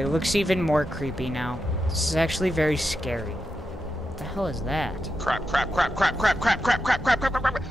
it looks even more creepy now. This is actually very scary. What the hell is that? Crap, crap, crap, crap, crap, crap, crap, crap, crap, crap, crap, crap.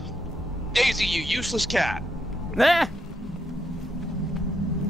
Daisy, you useless cat. Ah!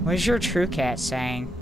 What is your true cat saying?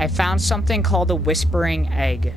I found something called a whispering egg.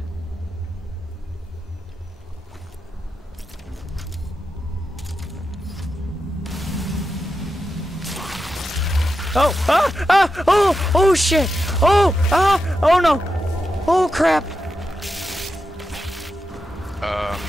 Oh, ah, ah, oh, oh shit. Oh, ah, oh no. Oh crap. Um,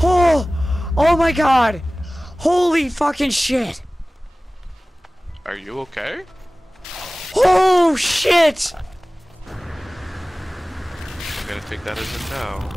Oh, oh my god. Holy fucking shit. are you okay? Oh shit. I'm gonna take that as a no.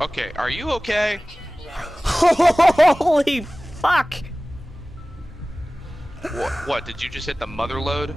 Okay, are you okay? Holy fuck. What, what, did you just hit the mother lode?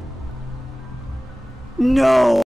No.